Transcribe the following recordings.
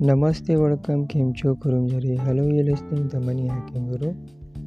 Namaste, welcome, छो कुरुम जरी हेलो ये लिस्टिंग द मनी हैकिंग गुरु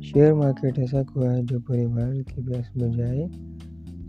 शेयर मार्केट ऐसा कुआ है जो परिवार के में जाए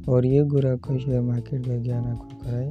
और ये गुरु आपको शेयर मार्केट का ज्ञान आपको कराए।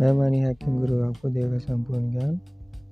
मैं मनी हैकिंग गुरु आपको देगा संपूर्ण ज्ञान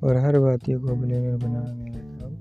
और हर भारतीय को बिलियनर बनाना मेरा काम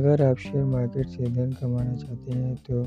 अगर आप शेयर मार्केट से धन कमाना चाहते हैं तो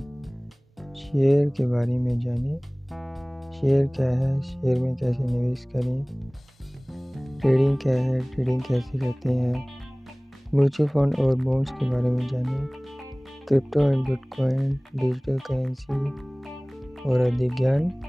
शेयर के बारे में जानिए। शेयर क्या है? शेयर में कैसे निवेश करें? ट्रेडिंग क्या है? ट्रेडिंग कैसे करते हैं? म्यूचुअल फंड और बॉन्ड्स के बारे में जानें। Crypto and bitcoin, digital currency और अधिक ज्ञान।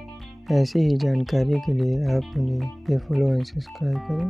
ऐसी ही जानकारी के लिए आप मुझे ये फॉलो एंड सब्सक्राइब करें।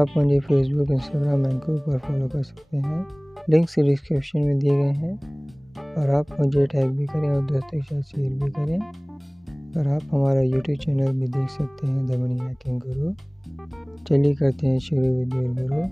आप मुझे फेसबुक इंस्टाग्राम एंकर पर फॉलो कर सकते हैं। लिंक्स डिस्क्रिप्शन में दिए गए हैं और आप मुझे टैग भी करें और दोस्तों के साथ शेयर भी करें। और आप हमारा यूट्यूब चैनल भी देख सकते हैं दमनी हैकिंग गुरु चलिए करते हैं शुरू वीडियो गुरु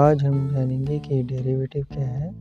आज हम जानेंगे कि डेरिवेटिव क्या है।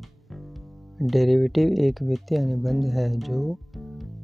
डेरिवेटिव एक वित्तीय अनुबंध है जो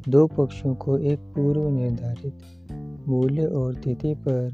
दो पक्षों को एक पूर्व निर्धारित मूल्य और तिथि पर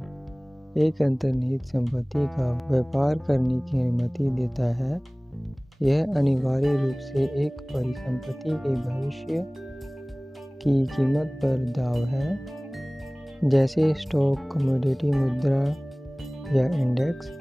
एक अंतर्निहित संपत्ति का व्यापार करने की अनुमति देता है। यह अनिवार्य रूप से एक परिसंपत्ति के भविष्य की कीमत पर दाव है। जैसे स्टॉक कमोडिटी मुद्रा या इंडेक्स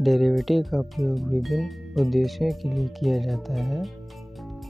डेरिवेटिव का उपयोग विभिन्न उद्देश्यों के लिए किया जाता है,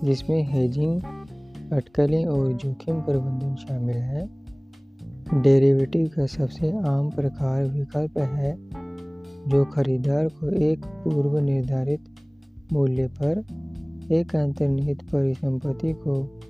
जिसमें हेजिंग अटकलें और जोखिम प्रबंधन शामिल है। डेरिवेटिव का सबसे आम प्रकार विकल्प है, जो खरीदार को एक पूर्व निर्धारित मूल्य पर एक अंतर्निहित परिसंपत्ति को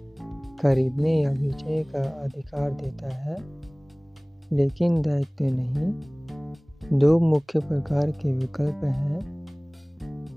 खरीदने या बेचने का अधिकार देता है, लेकिन दायित्व नहीं। दो मुख्य प्रकार के विकल्प हैं।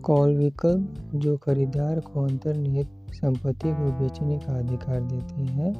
कॉल विकल्प, जो खरीदार को अंतर्निहित संपत्ति को बेचने का अधिकार देते हैं।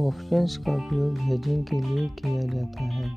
ऑप्शंस का उपयोग हेजिंग के लिए किया जाता है,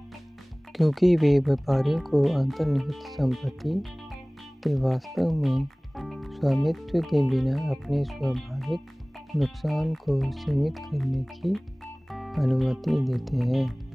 क्योंकि वे व्यापारियों को अंतर्निहित संपत्ति के वास्तव में स्वामित्व के बिना अपने स्वाभाविक नुकसान को सीमित करने की अनुमति देते हैं।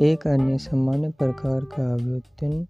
एक अन्य सामान्य प्रकार का व्युत्पन्न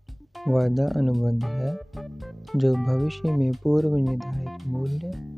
वायदा अनुबंध है, जो भविष्य में पूर्व निर्धारित मूल्य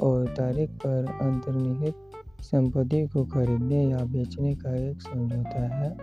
और तारीख पर अंतर्निहित संपत्ति को खरीदने या बेचने का एक समझौता है।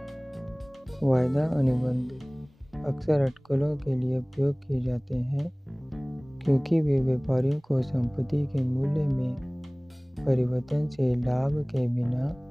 वायदा अनुबंध अक्सर अटकलों के लिए उपयोग किए जाते हैं क्योंकि वे व्यापारियों को संपत्ति के मूल्य में परिवर्तन से लाभ के बिना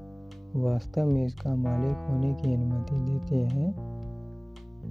वास्तव में इसका मालिक होने की अनुमति देते हैं।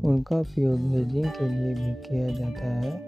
उनका उपयोग हेजिंग के लिए भी किया जाता है,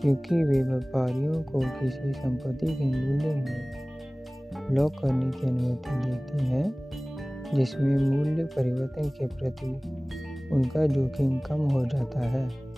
क्योंकि वे व्यापारियों को किसी संपत्ति के मूल्य में लॉक करने की अनुमति देते हैं, जिसमें मूल्य परिवर्तन के प्रति उनका जोखिम कम हो जाता है।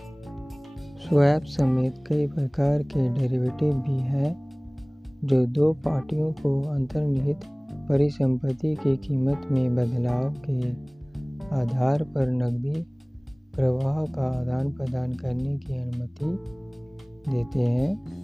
स्वैप समेत कई प्रकार के डेरिवेटिव भी हैं, जो दो पार्टियों को अंतर्निहित परिसंपत्ति की कीमत में बदलाव के आधार पर नकदी प्रवाह का आदान प्रदान करने की अनुमति देते हैं।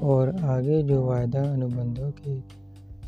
और आगे जो वायदा अनुबंधों के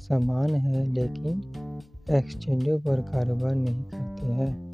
समान है, लेकिन एक्सचेंजों पर कारोबार नहीं करते हैं।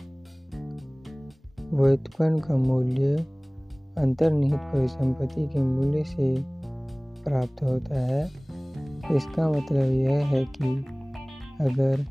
व्युत्पन्न का मूल्य अंतर्निहित परिसंपत्ति के मूल्य से प्राप्त होता है। इसका मतलब यह है कि अगर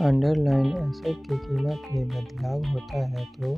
अंडरलाइन एसेट की कीमत में बदलाव होता है तो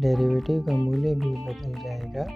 डेरिवेटिव का मूल्य भी बदल जाएगा।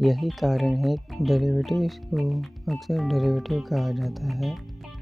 यही कारण है डेरिवेटिव्स को अक्सर डेरिवेटिव कहा जाता है।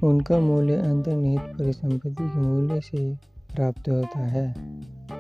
उनका मूल्य अंतर्निहित परिसंपत्ति के मूल्य से प्राप्त होता है।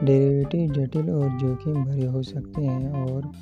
डेरिवेटिव जटिल और जोखिम भरे हो सकते हैं और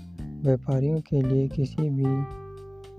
व्यापारियों के लिए किसी भी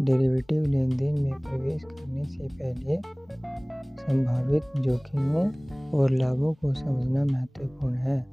डेरिवेटिव लेन देन में प्रवेश करने से पहले संभावित जोखिमों और लाभों को समझना महत्वपूर्ण है।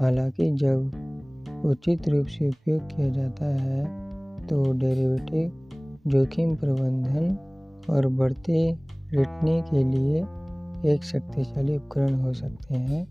हालाँकि जब उचित रूप से उपयोग किया जाता है तो डेरिवेटिव जोखिम प्रबंधन और बढ़ते रिटने के लिए एक शक्तिशाली उपकरण हो सकते हैं।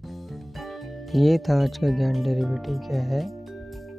ये था आज का ज्ञान डेरिवेटिव क्या है?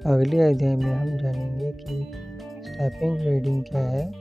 अगले अध्याय में हम जानेंगे कि स्टैपिंग ट्रेडिंग क्या है।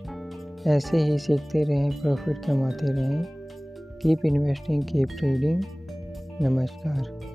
ऐसे ही सीखते रहें प्रॉफिट कमाते रहें। कीप इन्वेस्टिंग कीप ट्रेडिंग नमस्कार।